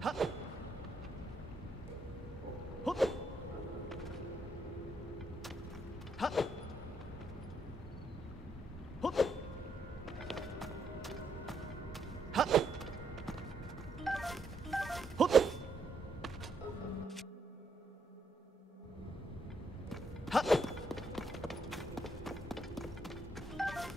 他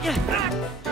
Yeah.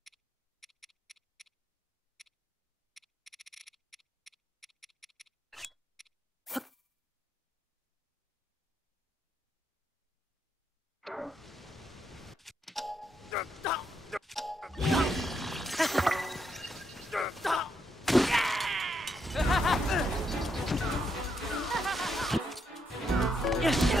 Yeah.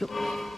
よっ。